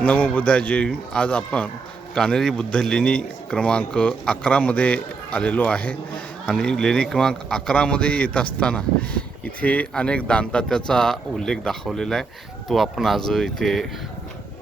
नमोबुद्धा जय आज आपण कानेरी बुद्ध लेणी क्रमांक अकरामध्ये आलेलो आहे. आणि लेणी क्रमांक अकरामध्ये येत असताना इथे अनेक दानदात्याचा उल्लेख दाखवलेला आहे. तो आपण आज इथे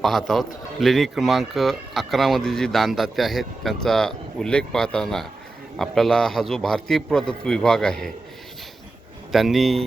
पाहत आहोत. लेणी क्रमांक अकरामध्ये जी दानदाते आहेत त्यांचा उल्लेख पाहताना आपल्याला हा जो भारतीय पुरातत्व विभाग आहे त्यांनी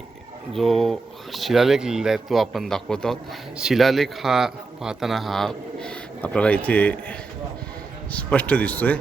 जो शिलालेख लिहिला आहे तो आपण दाखवत आहोत. शिलालेख हा पाहताना हा आपल्याला इथे स्पष्ट दिसतोय.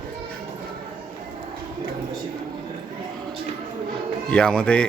यामध्ये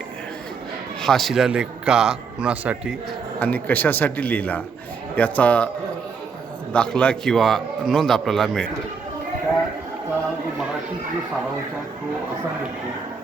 हा शिलालेख का कुणासाठी आणि कशासाठी लिहिला याचा दाखला किंवा नोंद आपल्याला मिळते जो मराठीत जो सारांश आहे तो असा मिळतो.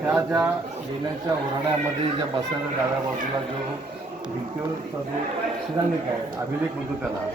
त्या ज्या लेण्याच्या ओराड्यामध्ये ज्या बसायला डाव्या बाजूला जो भिंतीवरचा जो शिलालेख आहे अभिलेख म्हणतो त्याला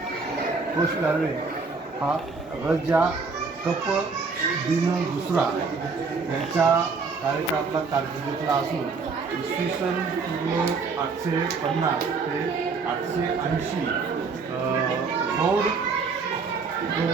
तो शिलालेख हा रजा कप दिन दुसरा यांच्या कार्यकाळातला कारकिर्दीतला असून इसवी सन पूर्व आठशे पन्नास ते आठशे ऐंशी गौड जो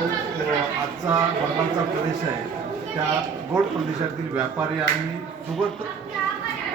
आजचा बर्माचा प्रदेश आहे त्या गोड प्रदेशातील व्यापारी आणि सुगत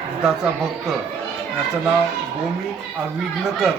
बुद्धाचा भक्त याचं नाव गोमी अविघ्नकर.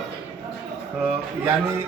याने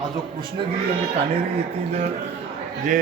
हा जो कृष्णगिरी म्हणजे कानेरी येथील जे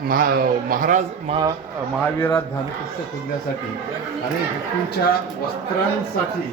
महा महाराज महा महावीरात ध्यानकृष्ण खोदण्यासाठी आणि भिक्खूंच्या वस्त्रांसाठी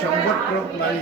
शंभर ट्रक नाही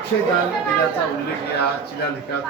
अक्षयदान दिल्याचा उल्लेख या शिलालेखात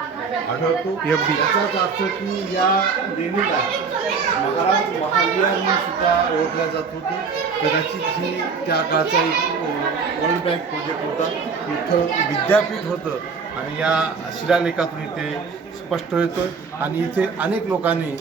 आढळतो. याचाच अर्थ की या लेणीला महाराज महावीरांनी सुद्धा ओळखल्या जात होतं. कदाचित ही त्या काळचा एक वर्ल्ड बँक प्रोजेक्ट होता. इथं विद्यापीठ होतं आणि या शिलालेखातून इथे स्पष्ट होतं आणि इथे अनेक लोकांनी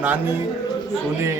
नाणी सोने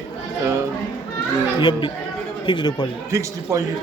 फिक्स डिपॉझिट फिक्स डिपॉझिट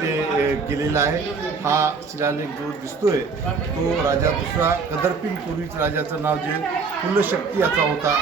केलेला आहे. हा शिलालेख जो दिसतोय तो राजा दुसरा कदरपिन पूर्वीच राजाचं नाव जे कुलशक्ती याचा होता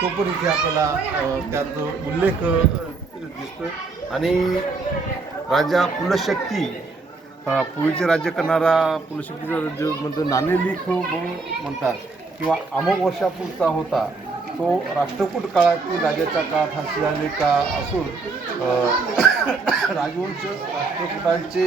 तो पण इथे आपल्याला त्यात उल्लेख दिसतोय. आणि राजा कुलशक्ती पूर्वीचे राज्य करणारा कुलशक्तीचा जो म्हणतो नाणेलिख म्हणतात किंवा अमोघ वर्षापूरचा होता तो राष्ट्रकूट काळातील राजाचा काळात हा शिलालेख असून राजवंश राष्ट्रकुटांचे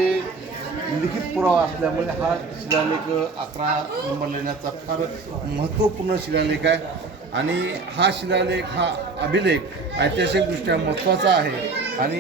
लिखित पुरावा असल्यामुळे हा शिलालेख अकरा नंबर लेण्याचा फार महत्त्वपूर्ण शिलालेख आहे. आणि हा शिलालेख हा अभिलेख ऐतिहासिकदृष्ट्या महत्त्वाचा आहे. आणि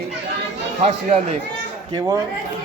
हा शिलालेख केवळ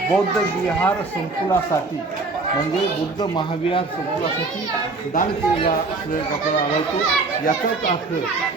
बौद्ध विहार संकुलासाठी म्हणजे बुद्ध महाविहार संकुलासाठी दान केलेला शिलालेख आपल्याला आढळतो. याचाच अर्थ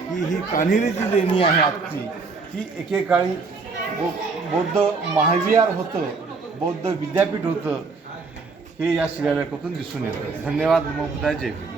की ही कान्हेरी जी लेणी आहे आजची ती एकेकाळी बौ बौद्ध महाविहार होतं. बौद्ध विद्यापीठ होतं हे या शिलालेखातून दिसून येतं. धन्यवाद मग जय भीम.